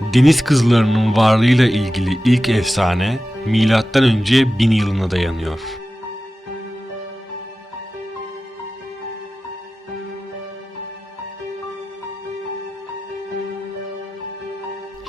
Deniz kızlarının varlığıyla ilgili ilk efsane milattan önce 1000 yılına dayanıyor.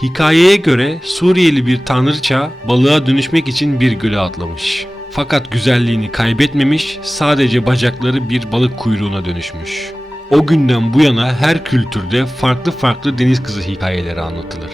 Hikayeye göre Suriyeli bir tanrıça balığa dönüşmek için bir göle atlamış. Fakat güzelliğini kaybetmemiş, sadece bacakları bir balık kuyruğuna dönüşmüş. O günden bu yana her kültürde farklı farklı deniz kızı hikayeleri anlatılır.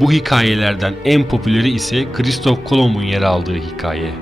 Bu hikayelerden en popüleri ise Kristof Kolomb'un yer aldığı hikaye.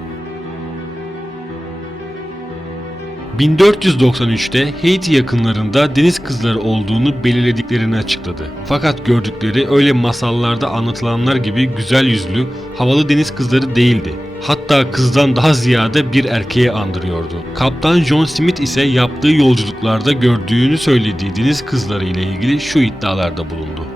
1493'te Haiti yakınlarında deniz kızları olduğunu belirlediklerini açıkladı. Fakat gördükleri öyle masallarda anlatılanlar gibi güzel yüzlü, havalı deniz kızları değildi. Hatta kızdan daha ziyade bir erkeğe andırıyordu. Kaptan John Smith ise yaptığı yolculuklarda gördüğünü söylediği deniz kızları ile ilgili şu iddialarda bulundu.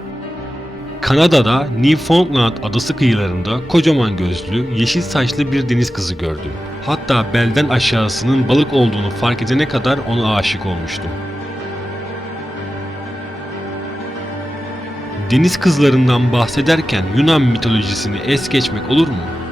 Kanada'da Newfoundland adası kıyılarında kocaman gözlü, yeşil saçlı bir deniz kızı gördüm. Hatta belden aşağısının balık olduğunu fark edene kadar ona aşık olmuştum. Deniz kızlarından bahsederken Yunan mitolojisini es geçmek olur mu?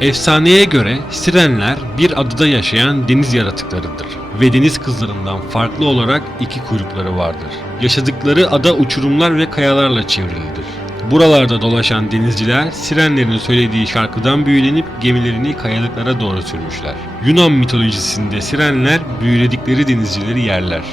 Efsaneye göre sirenler bir adada yaşayan deniz yaratıklarıdır ve deniz kızlarından farklı olarak iki kuyrukları vardır. Yaşadıkları ada uçurumlar ve kayalarla çevrilidir. Buralarda dolaşan denizciler sirenlerin söylediği şarkıdan büyülenip gemilerini kayalıklara doğru sürmüşler. Yunan mitolojisinde sirenler büyüledikleri denizcileri yerler.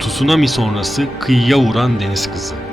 Tsunami sonrası kıyıya vuran deniz kızı.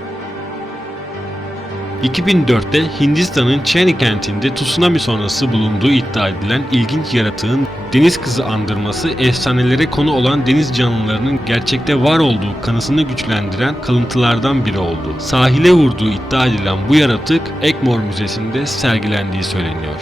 2004'te Hindistan'ın Cheni kentinde tsunami sonrası bulunduğu iddia edilen ilginç yaratığın deniz kızı andırması efsanelere konu olan deniz canlılarının gerçekte var olduğu kanısını güçlendiren kalıntılardan biri oldu. Sahile vurduğu iddia edilen bu yaratık Egmore Müzesi'nde sergilendiği söyleniyor.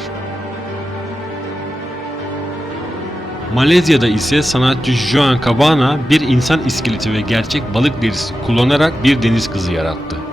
Malezya'da ise sanatçı Joan Cabana bir insan iskeleti ve gerçek balık derisi kullanarak bir deniz kızı yarattı.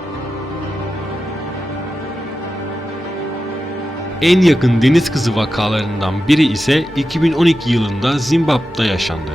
En yakın deniz kızı vakalarından biri ise 2012 yılında Zimbabwe'da yaşandı.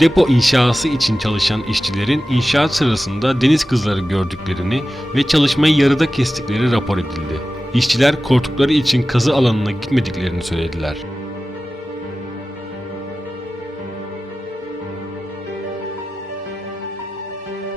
Depo inşası için çalışan işçilerin inşaat sırasında deniz kızları gördüklerini ve çalışmayı yarıda kestikleri rapor edildi. İşçiler korktukları için kazı alanına gitmediklerini söylediler.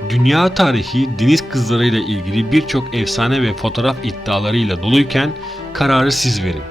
Dünya tarihi deniz kızlarıyla ilgili birçok efsane ve fotoğraf iddialarıyla doluyken kararı siz verin.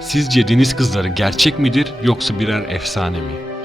Sizce deniz kızları gerçek midir yoksa birer efsane mi?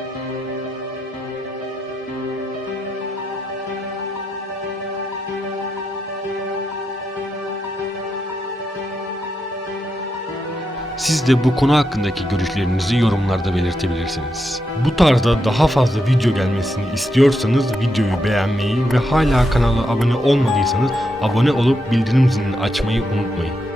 Siz de bu konu hakkındaki görüşlerinizi yorumlarda belirtebilirsiniz. Bu tarzda daha fazla video gelmesini istiyorsanız videoyu beğenmeyi ve hala kanala abone olmadıysanız abone olup bildirim zilini açmayı unutmayın.